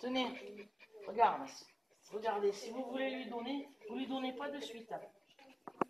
Tenez, regarde. Regardez, si vous voulez lui donner, vous lui donnez pas de suite.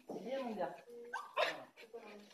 C'est bien, mon gars.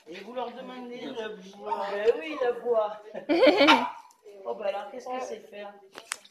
Et vous leur demandez de boire. Ben oui, de boire. oh, ben alors, qu'est-ce qu'elle sait faire?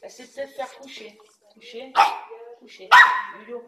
Elle sait peut-être faire coucher. Coucher, coucher. Lulu.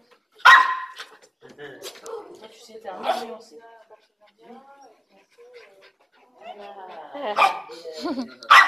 Toi, tu sais, t'es un mignon.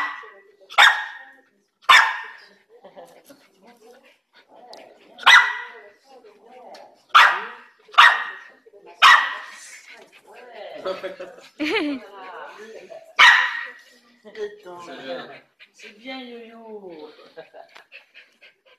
Attends, C'est bien. C'est bien, Yo-Yo.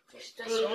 Félicitations.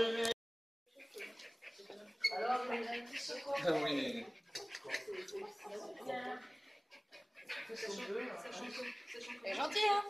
Alors, vous avez dit ce quoi Ah oui. Qu'on veut, hein C'est gentil, hein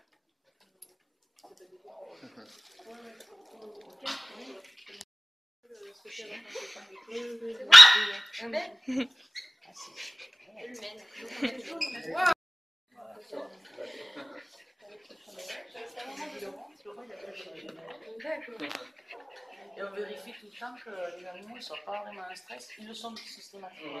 Et on vérifie tout le temps que les animaux ne soient pas vraiment en stress. Ils le sont systématiquement.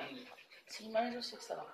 S'ils mangent, c'est que ça va.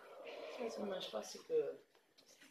S'ils ne mangent pas, c'est que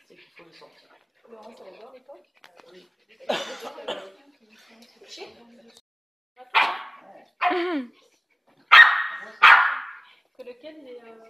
c'est qu'il faut les sortir. Laurent, ça va voir l'époque Oui. Que lequel est. euh,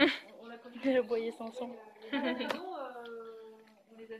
on- On l'a connu. Le boyer Sanson. Euh, on les a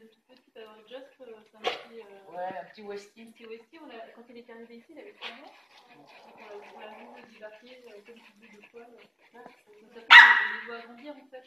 euh, un petit. euh, Ouais, un petit Westie. un petit Westie, on a- quand il est arrivé ici, il avait 3 ans. Donc, on l'a- on l'a vu débarquer euh, comme une boule de poil. Donc, ça fait, on les voit grandir en fait.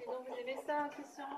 Et donc, vous aimez ça, Christian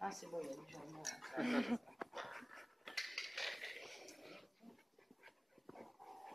Ah, c'est bon, il y a du jardin.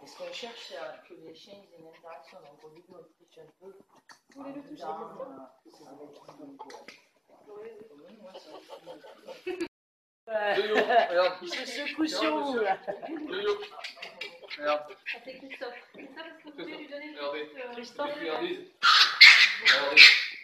Et ce qu'on cherche, c'est euh, que les chiens aient une interaction. Donc, au début, on triche un peu. Vous voulez le toucher regarde. Il se secoue sur vous, là. Yo-yo. Regarde. Ça c'est Christophe. Christophe, est-ce que vous pouvez lui donner une Regardez. petite, euh, Christophe. Regardez.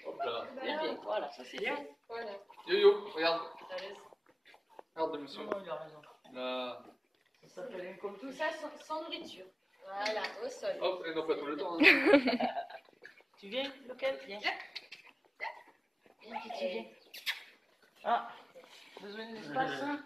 Hop là. Voilà, ça c'est bien. Voilà, Yo-yo, regarde. Regarde le monsieur. Il a raison. Là. Ça s'appelle comme Tout ça sans, sans nourriture. Voilà, au sol. Hop, et non pas tout le temps. hein. Tu viens Lequel Viens. Viens, Tu viens. Ah, besoin d'espace hein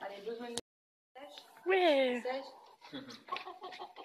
Allez, besoin de... Ouais. Sèche.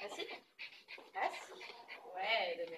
Assis. Assis. Ouais, donne la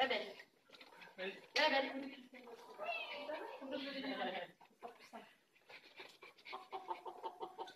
La belle. La belle.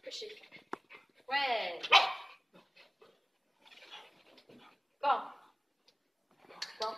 Couché. Ouais. Bon. Bon.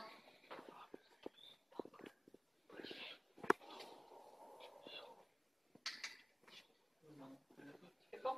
C'est bon.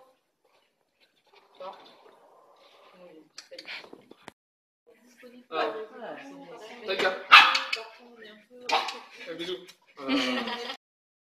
Bon. Disponible pour Ah. les- Voilà, c'est bien. T'as qu'à. Par contre, on est un peu- Un bisou. Euh,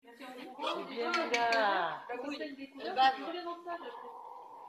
C'est bien, gars. Bave.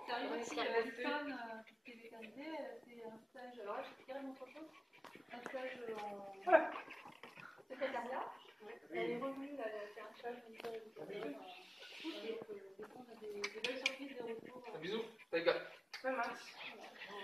c'est arrivé aussi, euh, une femme euh, qui était un stage, alors là, je dirais autre chose, un stage en secrétariat. Elle est revenue, là, elle a fait un stage en histoire et vétérinaire. Et euh, du coup, on a des, des belles surprises de retour. Un bisou. T'as qu'à. Ça marche.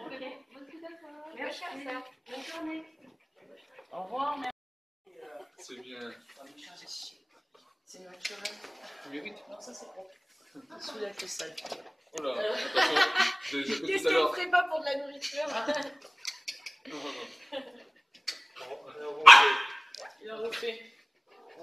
Ok, bonne suite à toi. Merci, Sarah. Bonne journée. Au revoir, merci. C'est bien. C'est naturel. Tu mérites. Non, ça c'est sale. Oh là. Qu'est-ce qu'on ferait pas pour de la nourriture Non, non, non. Il a refait. Je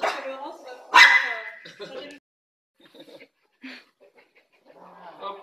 pense que Laurence va pouvoir euh, changer le Hop.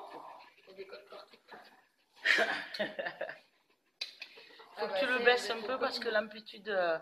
Faut que tu le baisses un peu parce que l'amplitude. euh,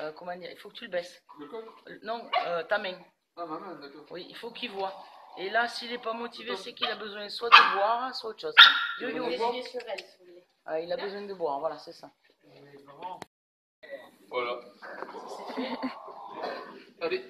euh, comment dire, il faut que tu le baisses. Le col euh, Non, euh, ta main. Ah, ma main, d'accord. Oui, il faut qu'il voit. Et là, s'il n'est pas motivé, c'est qu'il a besoin soit de boire, soit autre chose. Ah, il a besoin de boire, voilà, c'est ça. Voilà. Allez.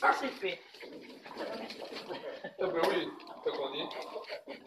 Ça, c'est fait. Ah ben oui, t'as.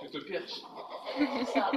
Tu te perches. Ça.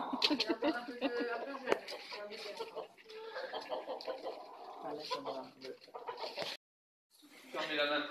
Fermez la main.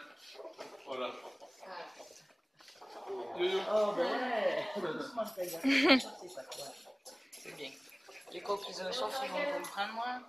Voilà. Oh, ben c'est bien. Les coqs, ils ont soif, ils vont comprendre, moi.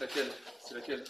Laquelle? C'est laquelle?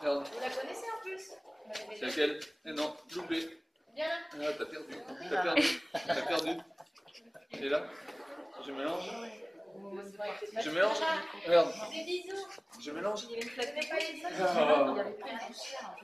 Regarde. Vous la connaissez en plus? C'est laquelle? Eh non, loupé. Bien. Ah, t'as perdu. T'as perdu. T'as perdu. Et là? Je mélange. Je mélange. Bisous. Je mélange.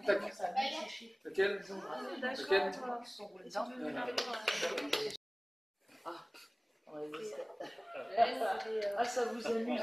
Tac. Comment ça a bien séché. Laquelle Ils ont Laquelle Ils sont roulés dedans. On les laisse. Ah, ça vous amuse.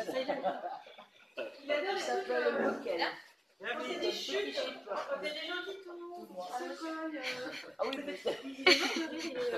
Il adore les lequel Quand c'est des chutes, quand il y a des gens qui tombent, qui se collent. Ah oui,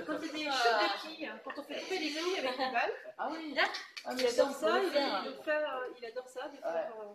Quand c'est des chutes de quilles, quand on fait couper les quilles avec une balle, ah oui. Ah, il mais ça, on adore ça, il, faire. il, faire, euh, il adore ça, de faire. euh,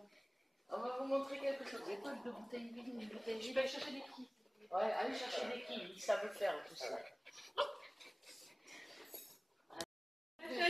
On va vous montrer quelque chose. Des trucs de bouteilles vides, une bouteille Je vide. vais aller chercher des quilles. Ouais, allez chercher des quilles, ils savent le faire tout ça.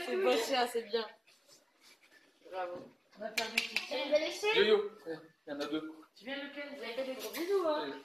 C'est beau chien, c'est bien. Bravo. On a perdu Kiki. Yo-yo. Eh, Il y en a deux. Tu viens lequel? Vous avez fait des gros bisous, hein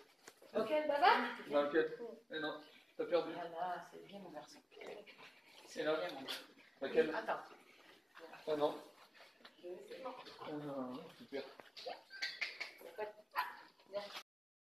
Auquel, Baba Dans lequel? Eh non, t'as perdu. Ah là, c'est bien mon garçon. Et là? Bien mon garçon. Laquelle Attends. Ah non. Ah non, super.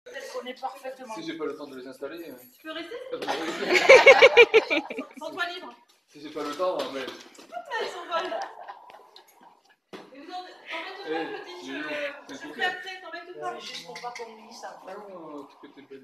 Elle connaît parfaitement. Si j'ai pas le temps de les installer. euh, Tu peux rester Si Sans toi libre. j'ai pas le temps, mais. Elles s'envolent. Et vous en Eh, pas, petite. dis-nous, Je je tout. fais après, t'embête pas. C'est juste pour pas qu'on glisse en Ah non, tu peux t'épeler.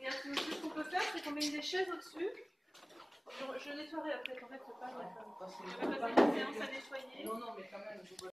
Et ce que- ce qu'on peut faire, c'est qu'on met des chaises au-dessus. Je, je nettoierai après, il y a pas- Je vais veux pas passer une séance à nettoyer. Non, non, mais quand même, je. Ouais.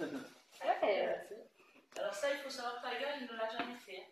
Alors, ça, il faut savoir que Tiger, il ne l'a jamais fait.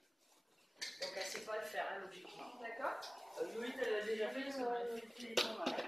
Donc, elle sait pas le faire, hein, logiquement. D'accord Euh, Louis, elle l'a déjà fait parce qu'on avait fait le téléthon avec.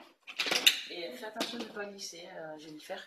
Et fais attention de ne pas glisser, euh, Jennifer.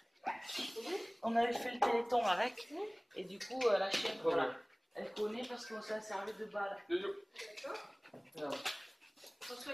On avait fait le téléthon avec. Et du coup, euh, la chienne, voilà. Elle connaît parce qu'on s'est servi de balle. D'accord Attention,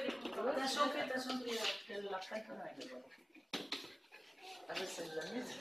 fais attention qu'elle la même. Ah, mais ça nous amuse.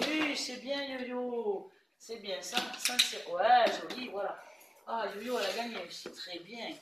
Oui, c'est bien, Yo-Yo. C'est bien, ça, ça c'est. Ouais, joli, voilà. Ah, Yo-Yo, elle a gagné aussi, très bien.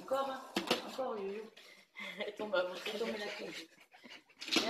Encore, hein encore, Yo-Yo. Elle tombe à vous. Fais tomber la clé.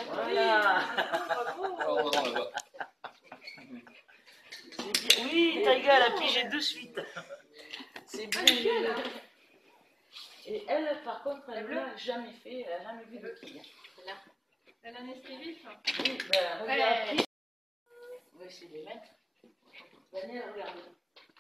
Voilà. Ah. C'est. Oui, Taïga, elle a pigé de suite. C'est bien. Et elle, par contre, elle l'a jamais fait, elle n'a jamais vu de qui. Elle a un esprit vif. Oui, ben, Ouais. regarde. On va essayer de les mettre. Daniel, regarde.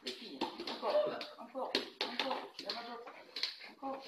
Les filles. Encore, encore, encore. A. Encore.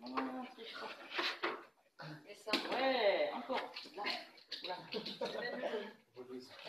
Non, non, non, triche pas. Et ça, Ouais, encore. Là, là.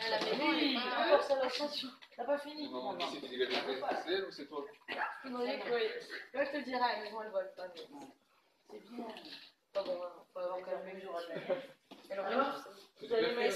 la elle est Oui, encore ça, l'ascension. T'as pas fini Non, Non, la c'est toi Oui, oui. Moi, je te le dirai, à la maison, elle vole pas. mais- C'est bien. Pas bon, hein. faut avoir quand même jour à Elle aurait Alors pu, ça. Vous allez.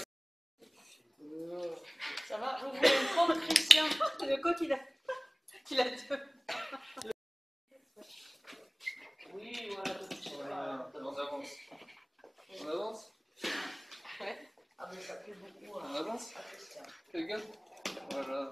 Ça va Vous voulez prendre, Christian Le coq, il a, il a deux. Oui, voilà. pas. on avance. On avance Ah, mais ça plaît beaucoup On hein, avance à Christian. Fais gaffe. Voilà.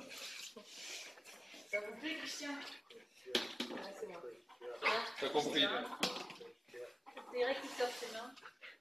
Ça vous plaît, Christian? Moi. T'as compris là. C'est vrai qu'il sort ses mains.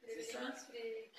C'est Les mains sous les.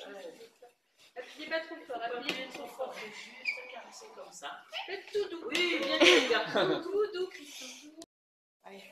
Appuyez pas trop fort, Pas appuyez appuyer trop fort, faut juste caresser comme ça. Faites tout doux. Oui, bien, les gars. Tout doux, Christian. Allez,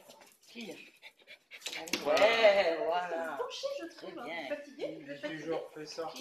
qui Allez, Ouais, voilà. Penché, je trouve. bien. hein. Fatigué, fatigué. toujours fait ça. Ah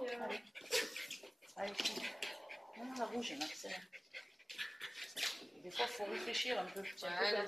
ouais, mais, euh, Allez, qui Non, la rouge, Marcel. Des fois, il faut réfléchir un peu. C'est un peu Voilà.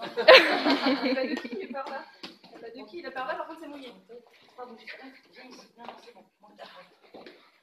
Il n'y a pas de qui, il est par là. Il n'y a pas de qui, il est par là, par contre, c'est mouillé. Pas bouger. Viens ici. Non, non, c'est bon.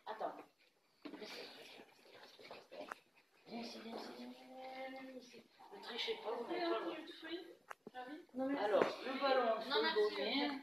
Attends. Viens ici, viens ici, viens viens ici. Ne trichez pas, vous n'avez pas le droit. Alors, le ballon, il faut Non, le donner.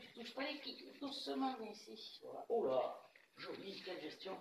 Tu touches pas les quilles, doucement ici. Voilà. Oh là, joli, quelle gestion.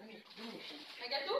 Venez, venez les filles. Un gâteau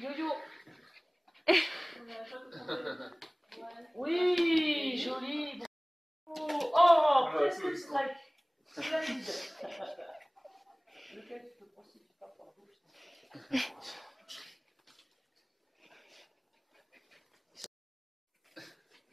yo-yo. Oui, joli. Oh, oh Voilà, presque c'est- strike. Splendide. Lequel tu te prostitues pas pour vous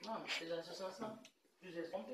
Non, mais c'est dans ce sens-là. Je vous ai trompé.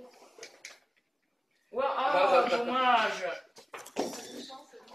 Ouais, ah, dommage.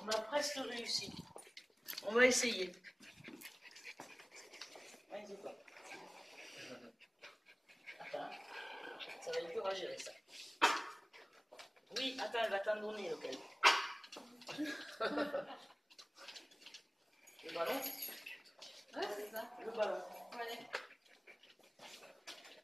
On a presque réussi. On va essayer. Vas-y, pas. Attends. Ça va gérer ça. Oui, attends, elle va t'en donner lequel. Le ballon Ouais, c'est ça. Le ballon.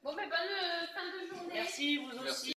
Bon, mais bonne euh, fin de journée. Merci, vous aussi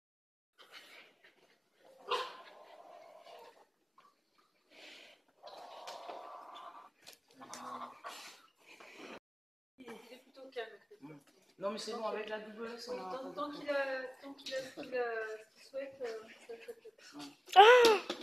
est plutôt calme. Christophe. Non, mais c'est bon, avec la double S, on Oui, a tant, tant qu'il a, a ce qu'il a- ce qu'il souhaite, euh, ça fait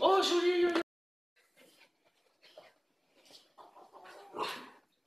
Oh, joli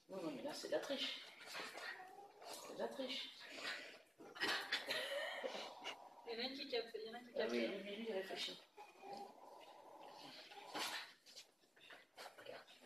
Non, non, mais là, c'est de la triche. C'est de la triche. Il y en a un qui capte. Il y en a un qui Ah capte. oui, lui, lui, il réfléchit.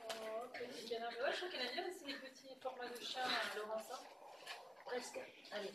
Oh, petit câlin. Mais ouais, je crois qu'elle aime bien aussi les petits formats de chat, euh, Laurentin. Presque. Allez,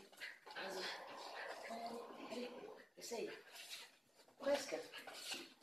vas-y. Allez, allez, essaye. Presque.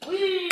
Oui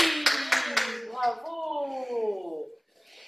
Bravo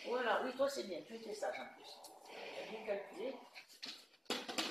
Voilà, oui, toi c'est bien, tu étais sage en plus. Tu as bien calculé.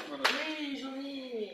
Voilà. Oui, joli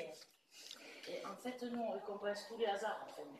Et en fait, nous, on récompense tous les hasards, en compte.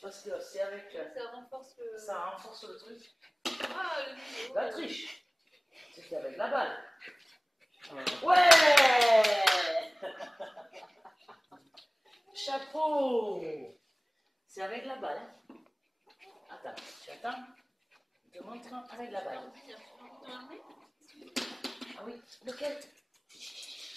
Parce que c'est avec... Ça renforce le. Ça renforce le truc. Ah, le. La triche C'était avec la balle. Ouais Chapeau C'est avec la balle. hein. Attends, tu attends. Je te montre avec la balle. Ah oui, lequel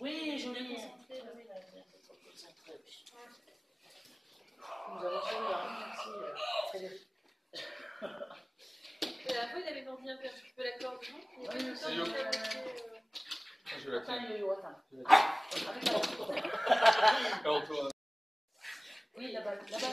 Oui, joli. Nous avons le merci Frédéric. Et à la pas Oui, c'est euh, Ah, Je vais la toi, Oui, la balle, la balle.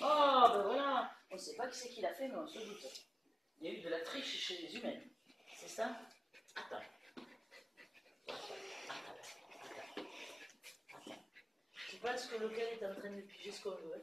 Oh, ben voilà. On ne sait pas qui c'est qui l'a fait, mais on se doute. Il y a eu de la triche chez les humains. C'est ça? Attends. Attends, attends, attends. Je pense que lequel est en train de piger ce qu'on veut. hein?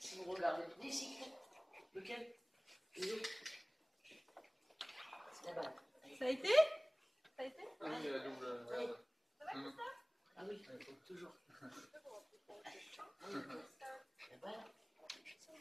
Si vous regardez d'ici, lequel Les autres C'est la balle. Ça a été? Ça a été? Ah oui, il y a la double. Hum. Ah oui, toujours. Ah oui, d'accord. La balle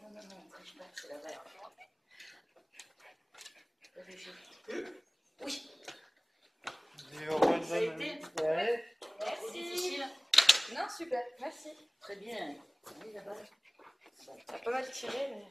Non, non, non, triche pas, c'est la balle. Réfléchis. Oui, ça a été difficile. Non, super, merci. Très bien. Oui, la balle. T'as pas mal tiré, mais.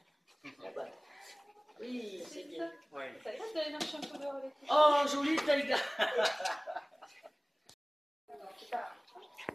La balle. Oui, c'est bien. Ça a été d'aller marcher un peu dehors avec lui. Oh, joli Taïga.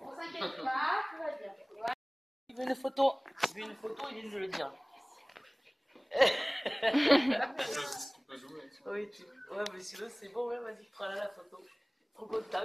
On s'inquiète pas, tout va bien. Il veut une photo. Il veut une photo, il vient de le dire. Tu peux zoomer. Oui, tu... ouais, mais sinon c'est bon, ouais, vas-y, prends-la la photo. Trop content.